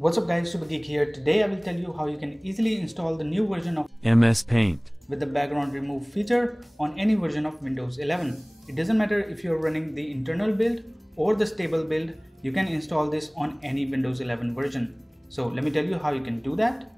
What's up guys, Super Geek here. Today I will tell you how you can easily install the new version of MS Paint. with the background remove feature on any version of Windows 11. It doesn't matter if you're running the internal build or the stable build, you can install this on any Windows 11 version. So let me tell you how you can do that.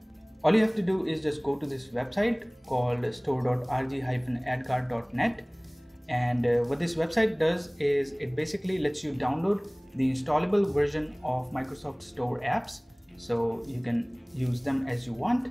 All you have to do is just go to this website called store.rg-adguard.net and uh, what this website does is it basically lets you download the installable version of Microsoft Store apps so you can use them as you want.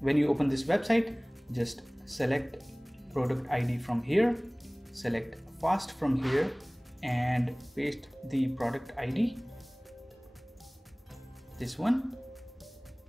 When you open this website, just select product ID from here, select fast from here and paste the product ID. This one.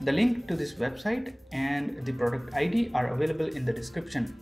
The link to this website and the product ID are available in the description.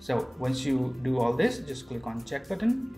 So once you do all this, just click on check button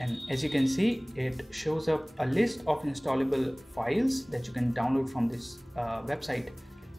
and as you can see it shows up a list of installable files that you can download from this uh, website.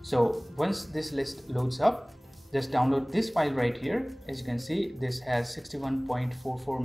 So once this list loads up just download this file right here. As you can see this has 61.44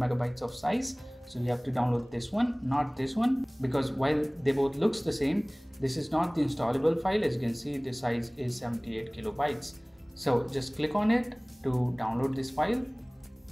megabytes of size. So you have to download this one not this one because while they both looks the same this is not the installable file. As you can see the size is 78 kilobytes. So just click on it to download this file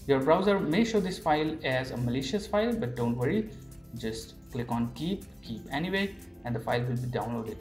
your browser may show this file as a malicious file, but don't worry, just click on keep, keep anyway, and the file will be downloaded.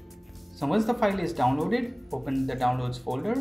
So once the file is downloaded, open the downloads folder,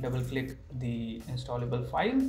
double click the installable file.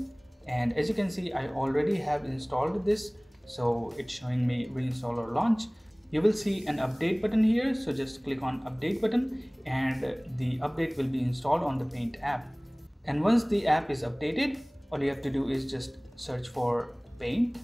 And as you can see, I already have installed this. So it's showing me reinstall or launch. You will see an update button here. So just click on update button and the update will be installed on the Paint app. And once the app is updated, all you have to do is just search for paint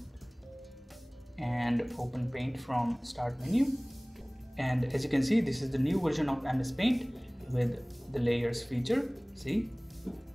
and open paint from start menu. And as you can see this is the new version of ms paint with the layers feature see?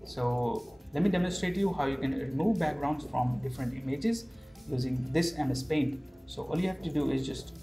So let me demonstrate you how you can remove backgrounds from different images using this ms paint. So all you have to do is just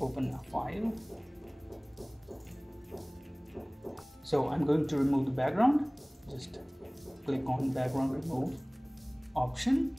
open a file. So i'm going to remove the background. Just click on background remove option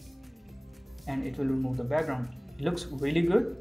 and it will remove the background. It looks really good.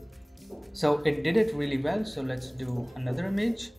So it did it really well. So let's do another image.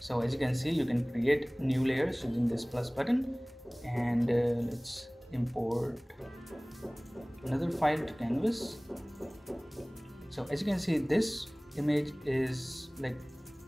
So as you can see you can create new layers using this plus button. And uh, let's import another file to canvas. So as you can see this image is like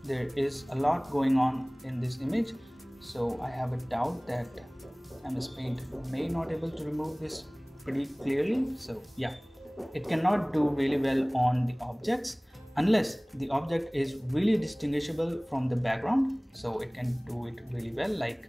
there is a lot going on in this image. So I have a doubt that MS Paint. May not able to remove this pretty clearly so yeah. It cannot do really well on the objects unless the object is really distinguishable from the background so it can do it really well like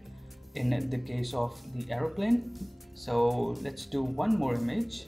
in the case of the aeroplane. So let's do one more image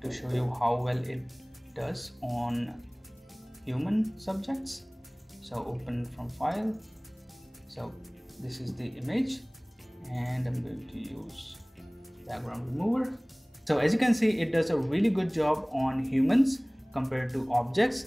to show you how well it does on human subjects. So open from file. So this is the image and I'm going to use background remover. So as you can see, it does a really good job on humans compared to objects.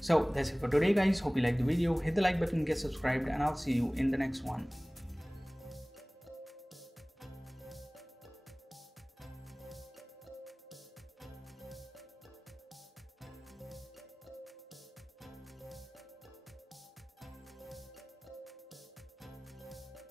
So that's it for today guys. Hope you liked the video. Hit the like button, get subscribed and I'll see you in the next one.